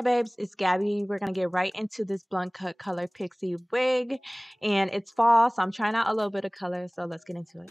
Hey babes, it's Gabby. We're gonna get right into this blunt cut color pixie wig and it's fall so I'm trying out a little bit of color so let's get into it.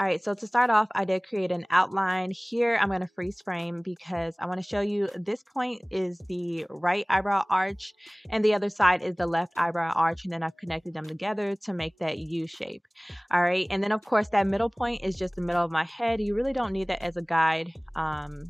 Alright, so to start off I did create an outline. Here I'm gonna freeze frame because I want to show you this point is the right eyebrow arch and the other side is the left eyebrow arch and then I've connected them together to make that U shape. Alright, and then of course that middle point is just the middle of my head. You really don't need that as a guide. Um,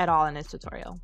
at all in this tutorial.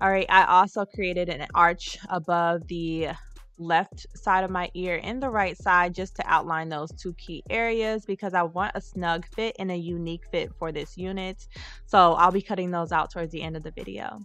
All right, I also created an arch above the left side of my ear and the right side just to outline those two key areas because I want a snug fit and a unique fit for this unit. So I'll be cutting those out towards the end of the video.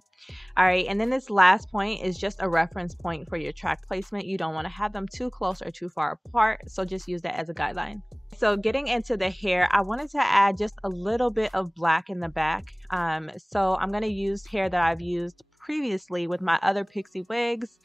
All right, and then this last point is just a reference point for your track placement. You don't want to have them too close or too far apart, so just use that as a guideline. So getting into the hair, I wanted to add just a little bit of black in the back. Um, so I'm going to use hair that I've used previously with my other pixie wigs,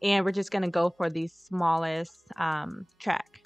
and we're just going to go for the smallest um, track.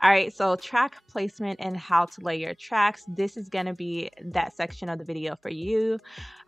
All right, so track placement and how to lay your tracks. This is to be that section of the video for you.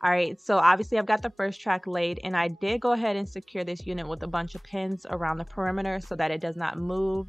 All right, so obviously I've got the first track laid and I did go ahead and secure this unit with a bunch of pins around the perimeter so that it does not move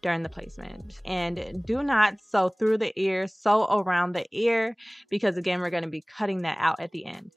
during the placement. And do not sew through the ear, sew around the ear because again, we're to be cutting that out at the end.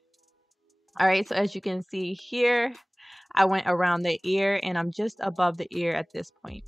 All right, so as you can see here, I went around the ear and I'm just above the ear at this point.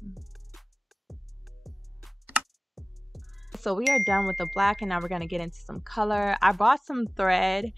so we are done with the black and now we're going to get into some color. I bought some thread.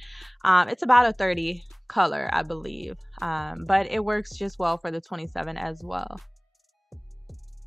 Um, it's about a 30 color, I believe, um, but it works just well for the 27 as well.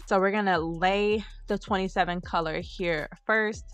So we're going to lay the 27 color here first.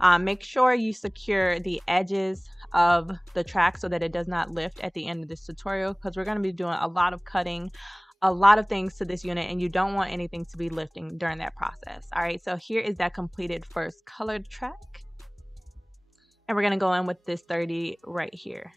Um, make sure you secure the edges of the track so that it does not lift at the end of this tutorial because we're going to be doing a lot of cutting a lot of things to this unit and you don't want anything to be lifting during that process. All right, so here is that completed first colored track. And we're gonna go in with this 30 right here.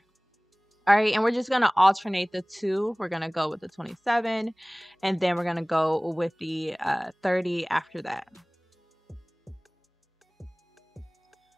All right, and we're just gonna alternate the two. We're gonna go with the 27 and then we're gonna go with the uh, 30 after that.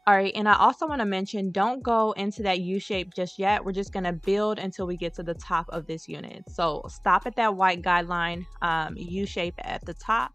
All right, and I also want to mention don't go into that U shape just yet. We're just going to build until we get to the top of this unit. So stop at that white guideline um, U shape at the top,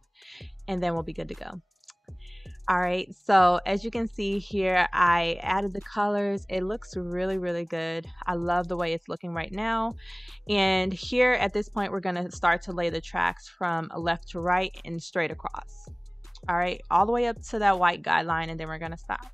and then we'll be good to go. All right, so as you can see here, I added the colors. It looks really, really good. I love the way it's looking right now. And here at this point, we're gonna start to lay the tracks from left to right and straight across. All right, all the way up to that white guideline, and then we're gonna stop.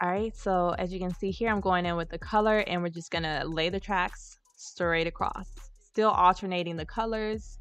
All right, so as you can see here, I'm going in with the color and we're just gonna lay the tracks straight across, still alternating the colors,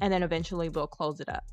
and then eventually we'll close it up.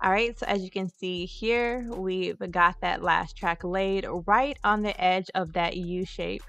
All right, so as you can see here, we've got that last track laid right on the edge of that U shape.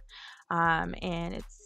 Um, and it's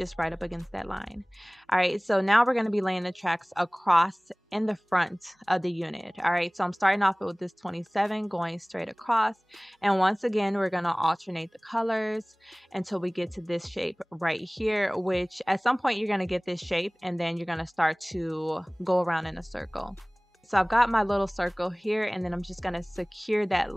just right up against that line. All right, so now we're going to be laying the tracks across in the front of the unit. All right, so I'm starting off with this 27 going straight across. And once again, we're going to alternate the colors until we get to this shape right here, which at some point you're going to get this shape and then you're going to start to go around in a circle. So I've got my little circle here and then I'm just going to secure that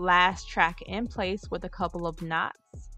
last track in place with a couple of knots.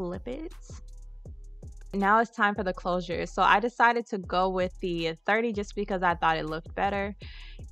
Clip it. Now it's time for the closure. So I decided to go with the 30 just because I thought it looked better.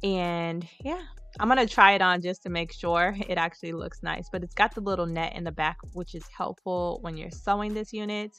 And yeah, I'm going to try it on just to make sure it actually looks nice. But it's got the little net in the back, which is helpful when you're sewing this unit.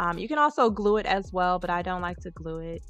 Um, you can also glue it as well, but I don't like to glue it.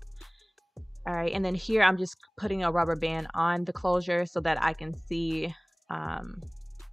All right, and then here I'm just putting a rubber band on the closure so that I can see um,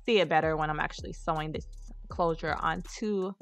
see it better when I'm actually sewing this closure onto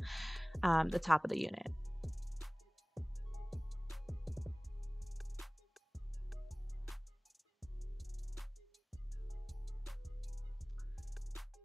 um, the top of the unit.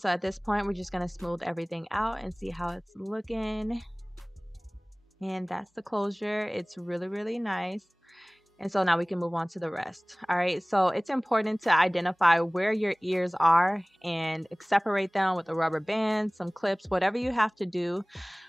So at this point, we're just going to smooth everything out and see how it's looking. And that's the closure. It's really, really nice. And so now we can move on to the rest. All right. So it's important to identify where your ears are and separate them with a rubber band, some clips, whatever you have to do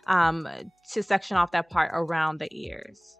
um, to section off that part around the ears.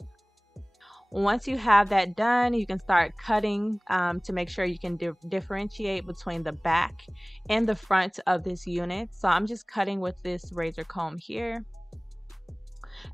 Once you have that done, you can start cutting um, to make sure you can di differentiate between the back and the front of this unit. So I'm just cutting with this razor comb here.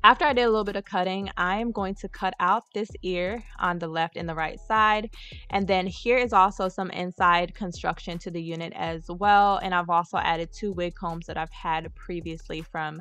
After I did a little bit of cutting, I'm going to cut out this ear on the left and the right side. And then here is also some inside construction to the unit as well. And I've also added two wig combs that I've had previously from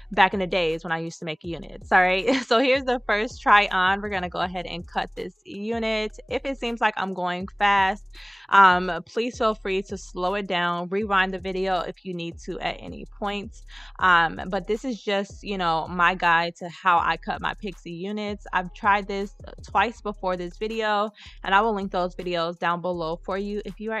back in the days when I used to make units. All right, so here's the first try on. We're gonna go ahead and cut this unit. If it seems like I'm going fast, um, please feel free to slow it down, rewind the video if you need to at any point. Um, but this is just, you know, my guide to how I cut my pixie units. I've tried this twice before this video, and I will link those videos down below for you if you are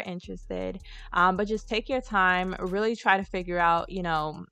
interested. Um, but just take your time, really try to figure out, you know,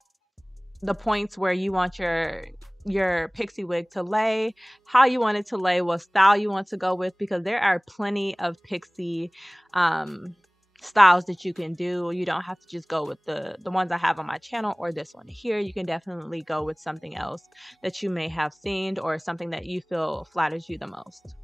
the points where you want your your pixie wig to lay, how you want it to lay, what style you want to go with, because there are plenty of pixie um, styles that you can do. You don't have to just go with the the ones I have on my channel or this one here. You can definitely go with something else that you may have seen or something that you feel flatters you the most.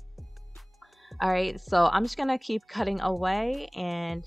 All right, so I'm just gonna keep cutting away and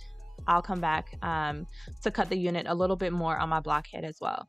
I'll come back um, to cut the unit a little bit more on my blockhead as well.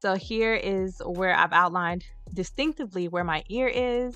So here is where I've outlined distinctively where my ear is.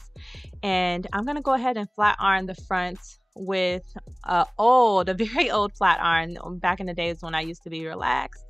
And I'm to go ahead and flat iron the front with a old, a very old flat iron back in the days when I used to be relaxed.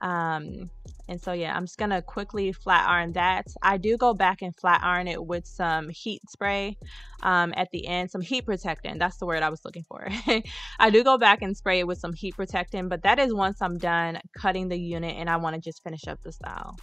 Um, and so yeah, I'm just gonna quickly flat iron that. I do go back and flat iron it with some heat spray um, at the end, some heat protectant. That's the word I was looking for. I do go back and spray it with some heat protectant, but that is once I'm done cutting the unit and I want to just finish up the style.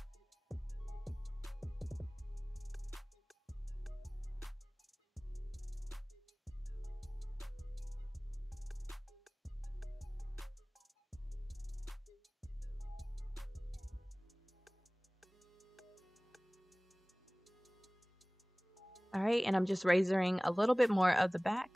All right, and I'm just razoring a little bit more of the back.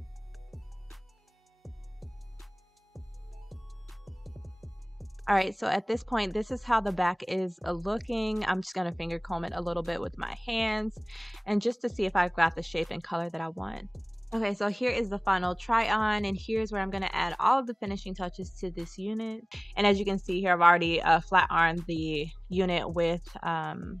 All right, so at this point, this is how the back is looking. I'm just gonna finger comb it a little bit with my hands and just to see if I've got the shape and color that I want. Okay, so here is the final try on and here's where I'm to add all of the finishing touches to this unit. And as you can see here, I've already uh, flat ironed the unit with, um,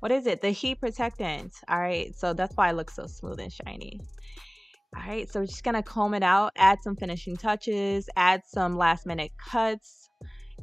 what is it? The heat protectant. All right, so that's why it looks so smooth and shiny. All right, so we're just gonna comb it out, add some finishing touches, add some last minute cuts,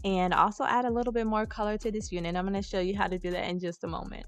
and also add a little bit more color to this unit. I'm gonna show you how to do that in just a moment.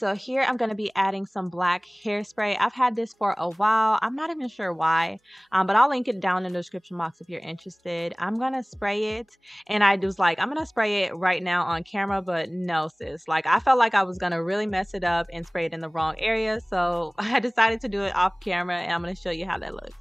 So here I'm going to be adding some black hairspray. I've had this for a while. I'm not even sure why, um, but I'll link it down in the description box if you're interested. I'm going to spray it and I was like, I'm going to spray it right now on camera, but no sis. Like I felt like I was going to really mess it up and spray it in the wrong area. So I decided to do it off camera and I'm going to show you how that looks.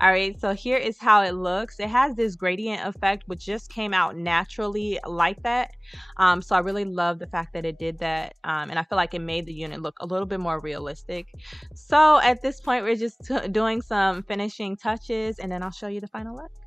All right, so here is how it looks. It has this gradient effect, which just came out naturally like that. Um, so I really love the fact that it did that. Um, and I feel like it made the unit look a little bit more realistic. So at this point, we're just doing some finishing touches and then I'll show you the final look.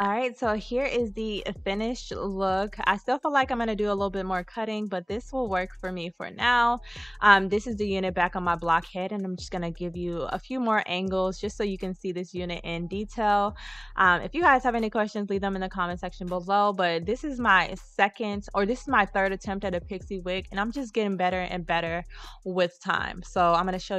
All right, so here is the finished look. I still feel like I'm going to do a little bit more cutting, but this will work for me for now. Um, this is the unit back on my block head, and I'm just going to give you a few more angles just so you can see this unit in detail. Um, if you guys have any questions, leave them in the comment section below, but this is my second, or this is my third attempt at a pixie wig, and I'm just getting better and better with time. So I'm going to show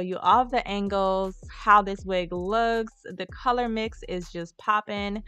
you all the angles, how this wig looks. The color mix is just popping.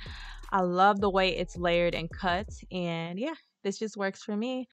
I love the way it's layered and cut. And yeah, this just works for me.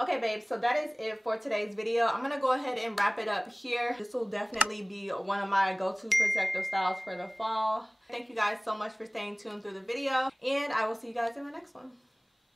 Okay, babe, so that is it for today's video. I'm to go ahead and wrap it up here. This will definitely be one of my go-to protective styles for the fall. Thank you guys so much for staying tuned through the video, and I will see you guys in my next one.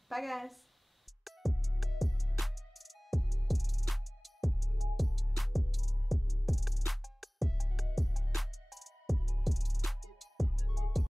Bye, guys.